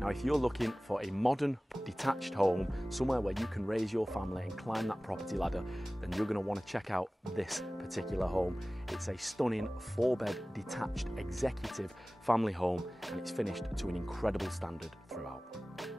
Now, if you're looking for a modern, detached home, somewhere where you can raise your family and climb that property ladder, then you're going to want to check out this particular home. It's a stunning four bed detached executive family home and it's finished to an incredible standard throughout.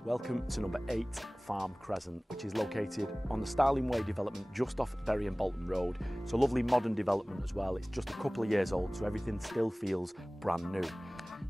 Welcome to number eight Farm Crescent, which is located on the Starling Way development just off Bury and Bolton Road. It's a lovely modern development as well. It's just a couple of years old, so everything still feels brand new.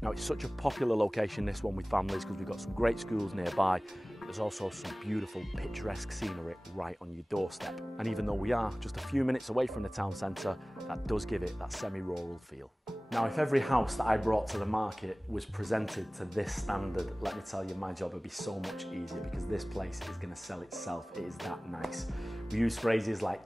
Now it's such a popular location this one with families because we've got some great schools nearby. There's also some beautiful picturesque scenery right on your doorstep. And even though we are just a few minutes away from the town centre, that does give it that semi-rural feel. Now, if every house that I brought to the market was presented to this standard, let me tell you, my job would be so much easier because this place is going to sell itself. It is that nice. We use phrases like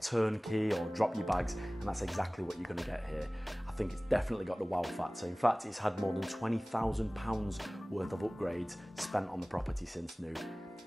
turnkey or drop your bags, and that's exactly what you're going to get here. I think it's definitely got the wow factor. So in fact, it's had more than £20,000 worth of upgrades spent on the property since new,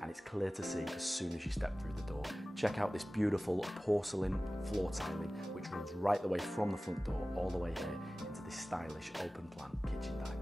and it's clear to see as soon as you step through the door. Check out this beautiful porcelain floor tiling, which runs right the way from the front door all the way here this stylish open plan kitchen diner.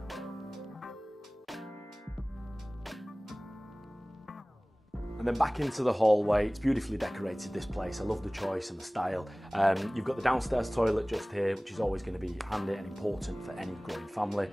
And then back into the hallway, it's beautifully decorated this place. I love the choice and the style. Um, you've got the downstairs toilet just here, which is always going to be handy and important for any growing family.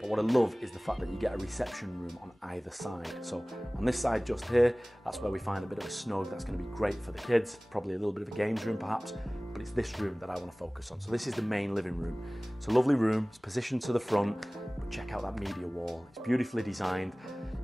But what I love is the fact that you get a reception room on either side. So on this side just here, that's where we find a bit of a snug that's going to be great for the kids, probably a little bit of a games room perhaps, but it's this room that I want to focus on. So this is the main living room. It's a lovely room, it's positioned to the front, but check out that media wall. It's beautifully designed.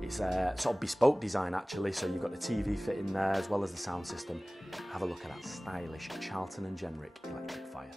It's a sort of bespoke design actually, so you've got the TV fit in there as well as the sound system. Have a look at that stylish Charlton and Jenrick electric fire.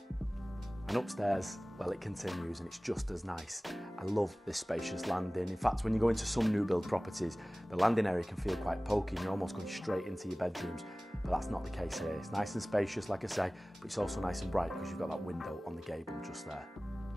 And upstairs, well, it continues and it's just as nice. I love this spacious landing. In fact, when you go into some new build properties, the landing area can feel quite pokey and you're almost going straight into your bedrooms, but that's not the case here. It's nice and spacious, like I say, but it's also nice and bright because you've got that window on the gable just there.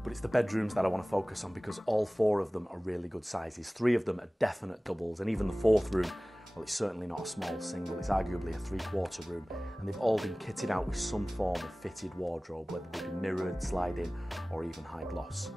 But it's the bedrooms that I want to focus on because all four of them are really good sizes. Three of them are definite doubles, and even the fourth room well, it's certainly not a small single, it's arguably a three quarter room, and they've all been kitted out with some form of fitted wardrobe, whether they be mirrored, sliding, or even high gloss.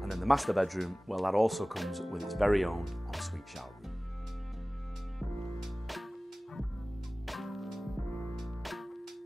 And then the master bedroom, well, that also comes with its very own ensuite shower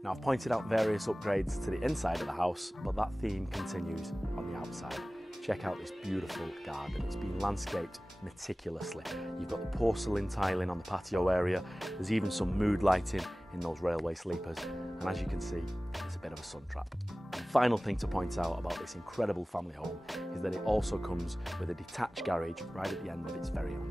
Now I've pointed out various upgrades to the inside of the house, but that theme continues on the outside. Check out this beautiful garden. It's been landscaped meticulously. You've got the porcelain tiling on the patio area. There's even some mood lighting in those railway sleepers. And as you can see, it's a bit of a sun trap. The final thing to point out about this incredible family home is that it also comes with a detached garage right at the end of its very own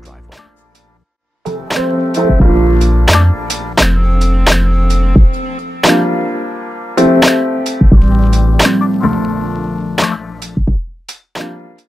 driveway.